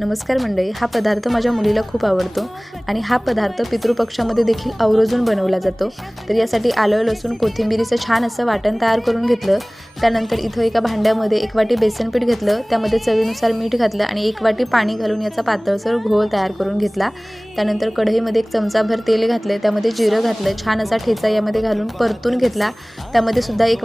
नमस्कार मंडळी हा पदार्थ माझ्या मुलीला खूप आवडतो आणि हा पदार्थ पितृपक्षामध्ये देखील आवर्जून बनवला जातो. तर यासाठी आलं लसूण कोथिंबिरीचं छान असं वाटण तयार करून घेतलं. त्यानंतर इथं एका भांड्यामध्ये एक वाटी बेसन पीठ घेतलं त्यामध्ये चवीनुसार मीठ घातलं आणि एक वाटी पाणी घालून याचा पातळसर घोळ तयार करून घेतला. त्यानंतर कढईमध्ये एक चमचाभर तेल घातलं त्यामध्ये जिरं घातलं छान असा ठेचा यामध्ये घालून परतून घेतला. त्यामध्ये सुद्धा एक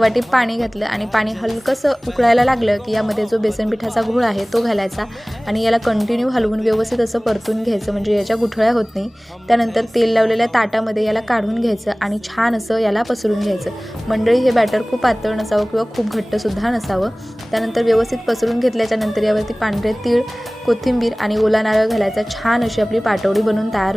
वाटी पाणी घातलं आणि पाणी हलकंसं उकळायला लागलं की यामध्ये जो बेसन पिठाचा घोळ आहे तो घालायचा आणि याला कंटिन्यू हलवून व्यवस्थित असं परतून घ्यायचं म्हणजे याच्या गुठळ्या होत नाही. त्यानंतर तेल लावलेल्या ताटामध्ये याला काढून घ्यायचं आणि छान असं याला पसरून घ्यायचं. मंडळी हे बॅटर खूप पातळ नसावं किंवा खूप घट्टसुद्धा नसावं. त्यानंतर व्यवस्थित पसरून घेतल्याच्या नंतर यावरती पांढरे तीळ कोथिंबीर आणि ओला नारळ घालायचा. छान अशी आपली पाटवडी बनवून तयार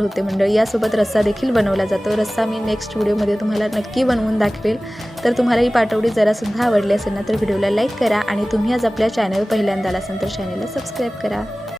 होते मंडळी. यासोबत रस्सा देखील बनवला जातो. रस्सा मी नेक्स्ट व्हिडिओमध्ये तुम्हाला नक्की बनवून दाखवेल. तर तुम्हाला ही पाटवडी जरासुद्धा आवडली असेल ना तर व्हिडिओला लाईक करा आणि तुम्ही आज आपल्या चॅनल पहिल्यांदा आला असेल तर चॅनलला सबस्क्राईब करा.